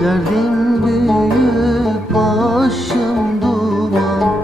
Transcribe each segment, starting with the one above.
büyük başım duman.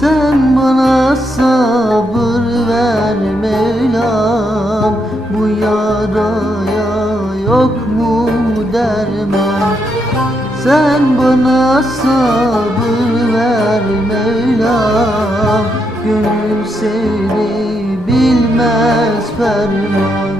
Sen bana sabır ver Mevlam. Bu yaraya yok mu derman? Sen bana sabır ver Mevlam. Gönül seni bilmez ferman.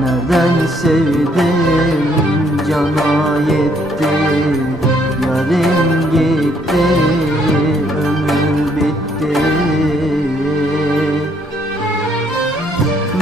Nereden sevdim cana yetti Yarın gitti ömür bitti.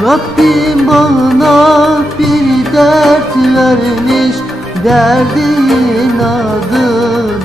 Rabbim bana bir dert vermiş Derdin adı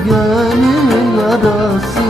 gönül yarası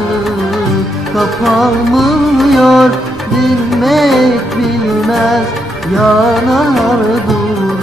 Kapanmıyor dinmek bilmez Yanar durur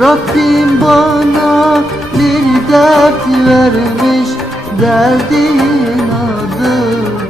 Rabbim bana bir dert vermiş Derdin adı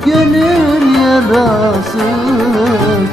gönül yarası.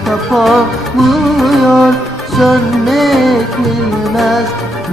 Kapanmıyor sönmek bilmez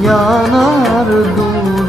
Yanar durur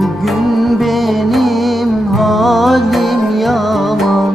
Bugün benim halim yaman.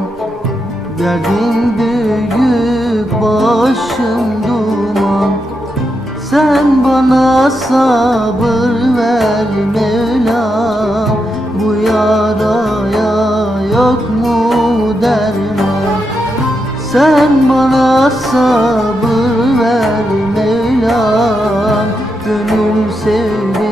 Derdim büyük başım duman. Sen bana sabır ver Mevlam Bu yaraya yok mu derman? Sen bana sabır ver Mevlam Gönül sevdi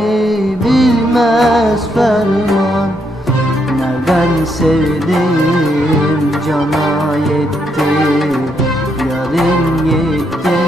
bilmez ferman Nereden sevdim cana yetti. Yarın gitti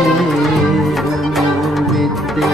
ömür bitti.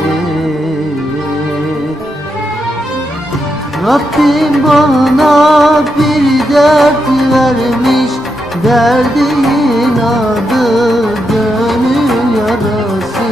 Rabbim bana bir dert vermiş Derdin adı gönül yarası.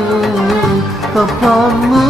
Kapanmıyor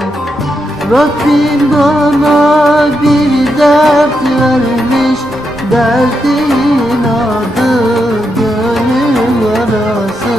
Rabbim bana bir dert vermiş Derdin adı gönül yarası.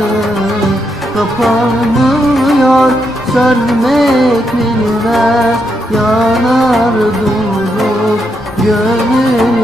Kapanmıyor sönmek bilmez Yanar durur gönül